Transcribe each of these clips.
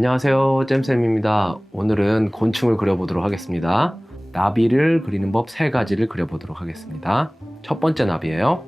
안녕하세요. 잼쌤입니다. 오늘은 곤충을 그려보도록 하겠습니다. 나비를 그리는 법 세 가지를 그려보도록 하겠습니다. 첫 번째 나비예요.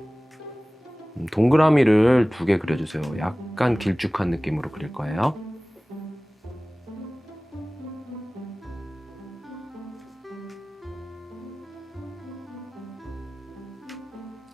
음, 동그라미를 두 개 그려주세요. 약간 길쭉한 느낌으로 그릴 거예요.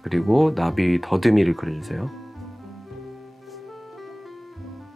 그리고 나비 더듬이를 그려주세요.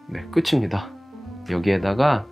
네 끝입니다 여기에다가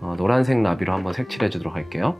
어, 노란색 나비로 한번 색칠해 주도록 할게요.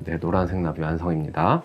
네, 노란색 나비 완성입니다.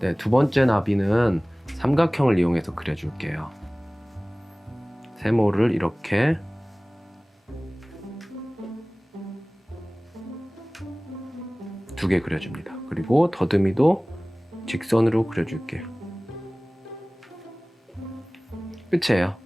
네, 두 번째 나비는 삼각형을 이용해서 그려줄게요. 세모를 이렇게 두 개 그려줍니다. 그리고 더듬이도 직선으로 그려줄게요. 끝이에요.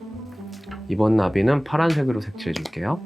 이번 나비는 파란색으로 색칠해 줄게요.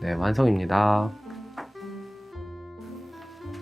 네, 완성입니다.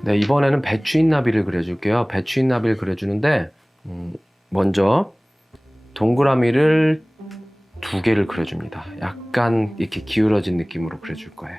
네, 이번에는 배추인 나비를 그려줄게요. 배추인 나비를 그려주는데, 음, 먼저 동그라미를 두 개를 그려줍니다. 약간 이렇게 기울어진 느낌으로 그려줄 거예요.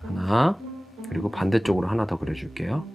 하나, 그리고 반대쪽으로 하나 더 그려줄게요.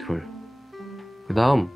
둘. 그 다음,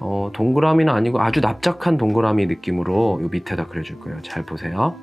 어, 동그라미는 아니고 아주 납작한 동그라미 느낌으로 요 밑에다 그려줄 거예요. 잘 보세요.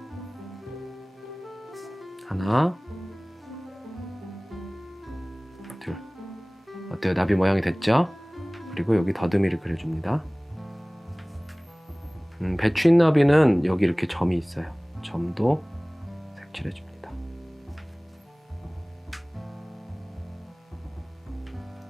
하나, 둘. 어때요? 나비 모양이 됐죠? 그리고 여기 더듬이를 그려줍니다. 음, 배추인 나비는 여기 이렇게 점이 있어요. 점도 색칠해줍니다.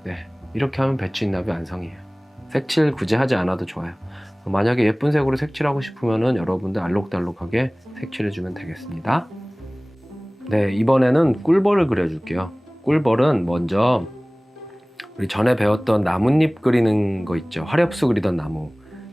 네, 이렇게 하면 배추인 나비 완성이에요. 색칠 굳이 하지 않아도 좋아요. 만약에 예쁜 색으로 색칠하고 싶으면은 여러분들 알록달록하게 색칠해주면 되겠습니다. 네, 이번에는 꿀벌을 그려줄게요. 꿀벌은 먼저 우리 전에 배웠던 나뭇잎 그리는 거 있죠. 화렵수 그리던 나무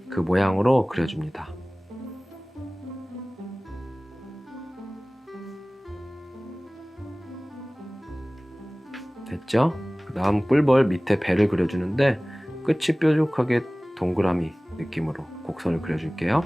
그 모양으로 그려줍니다. 됐죠? 그 다음 꿀벌 밑에 배를 그려주는데 끝이 뾰족하게 동그라미 느낌으로 곡선을 그려줄게요.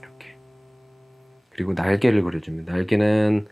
이렇게. 그리고 날개를 그려줍니다. 날개는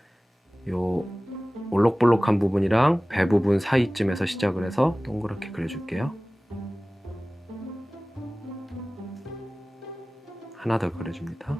요 올록볼록한 부분이랑 배 부분 사이쯤에서 시작을 해서 동그랗게 그려줄게요. 하나 더 그려줍니다.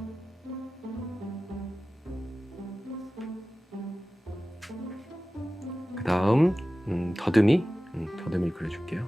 그 다음 음, 더듬이 음, 더듬이를 그려줄게요.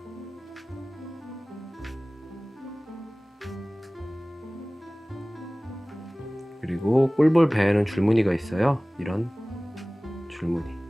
그리고 꿀벌 배에는 줄무늬가 있어요. 이런 줄무늬.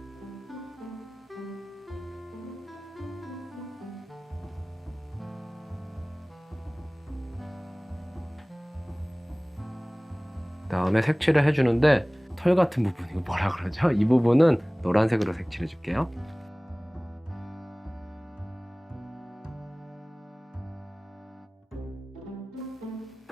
다음에 색칠을 해주는데 털 같은 부분 이거 뭐라 그러죠? 이 부분은 노란색으로 색칠해 줄게요.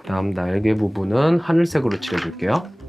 다음 날개 부분은 하늘색으로 칠해줄게요.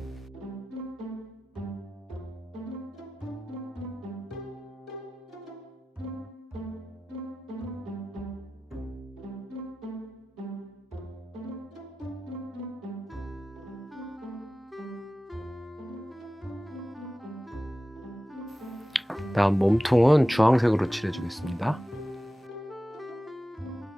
다음 몸통은 주황색으로 칠해주겠습니다.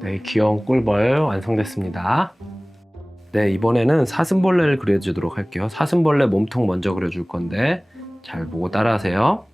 네, 귀여운 꿀벌 완성됐습니다. 네, 이번에는 사슴벌레를 그려주도록 할게요. 사슴벌레 몸통 먼저 그려줄 건데 잘 보고 따라하세요.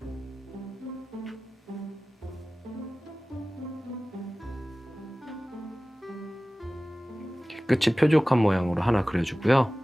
끝이 뾰족한 모양으로 하나 그려주고요.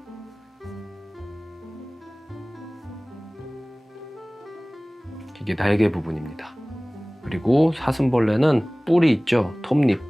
이게 날개 부분입니다. 그리고 사슴벌레는 뿔이 있죠. 톱잎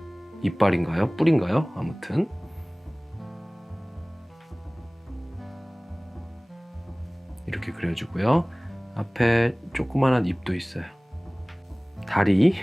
이빨인가요? 뿔인가요? 아무튼 이렇게 그려주고요. 앞에 조그만한 입도 있어요. 다리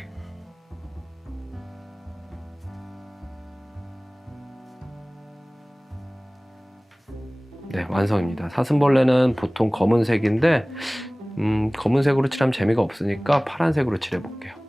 네, 완성입니다. 사슴벌레는 보통 검은색인데 음, 검은색으로 칠하면 재미가 없으니까 파란색으로 칠해 볼게요.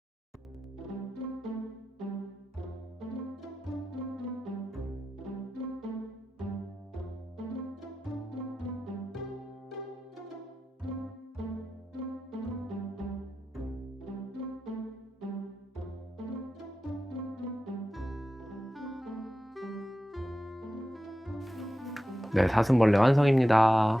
네, 사슴벌레 완성입니다.